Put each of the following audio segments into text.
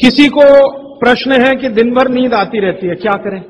किसी को प्रश्न है कि दिन भर नींद आती रहती है, क्या करें?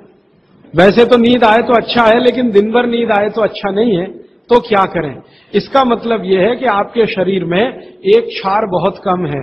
वैसे तो नींद आए तो अच्छा है, लेकिन दिन भर नींद आए तो अच्छा नहीं है तो क्या करें? इसका मतलब यह है कि आपके शरीर में एक क्षार बहुत कम है,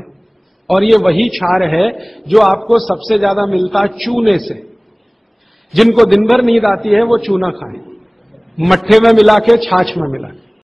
और ये वही क्षार है जो आपको सबसे ज़्यादा मिलता है चूने से। जिनको दिन भर नींद आती है, वो चूना खाएँ। मट्ठे में मिला के, छाछ में मिला के।